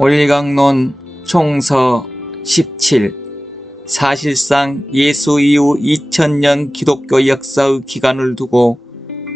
올강론 총서 17 사실상 예수 이후 2000년 기독교 역사의 기간을 두고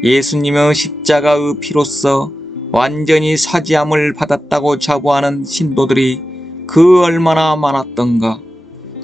예수님의 십자가의 피로써 완전히 사지함을 받았다고 자부하는 신도들이 그 얼마나 많았던가.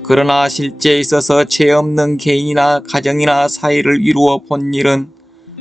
그러나 실제 있어서 죄 없는 개인이나 가정이나 사이를 이루어 본 일은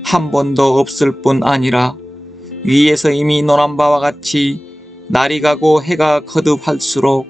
한 번도 없을 뿐 아니라 위에서 이미 논한 바와 같이 날이 가고 해가 거듭할수록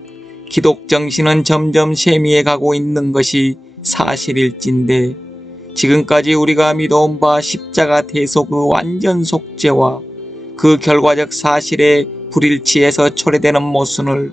기독 정신은 점점 세미해 가고 있는 것이 사실일진데 지금까지 우리가 믿어온 바 십자가 대속의 완전 속죄와 그 결과적 사실의 불일치에서 초래되는 모순을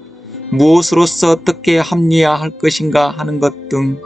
무엇으로서 어떻게 합리화할 것인가 하는 것 등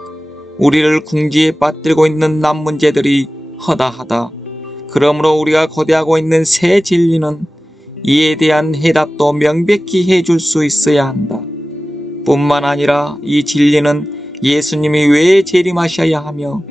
우리를 궁지에 빠뜨리고 있는 난문제들이 허다하다. 그러므로 우리가 고대하고 있는 새 진리는 이에 대한 해답도 명백히 해줄 수 있어야 한다. 뿐만 아니라 이 진리는 예수님이 왜 재림하셔야 하며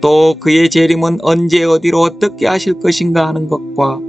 또 그의 재림은 언제 어디로 어떻게 하실 것인가 하는 것과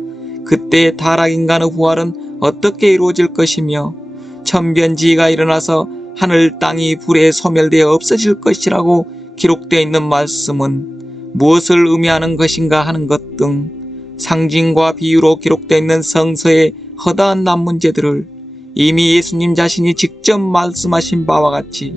그때 타락인간의 부활은 어떻게 이루어질 것이며 천변지가 일어나서 하늘 땅이 불에 소멸되어 없어질 것이라고 기록되어 있는 말씀은 무엇을 의미하는 것인가 하는 것 등 상징과 비유로 기록되어 있는 성서의 허다한 난문제들을 이미 예수님 자신이 직접 말씀하신 바와 같이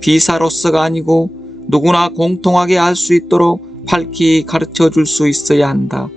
비사로서가 아니고 누구나 공통하게 알 수 있도록 밝히 가르쳐 줄 수 있어야 한다.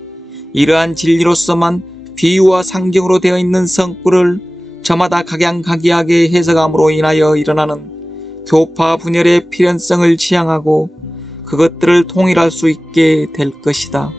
이러한 진리로서만 비유와 상징으로 되어 있는 성구를 저마다 각양각이하게 해석함으로 인하여 일어나는 교파 분열의 필연성을 지향하고 그것들을 통일할 수 있게 될 것이다.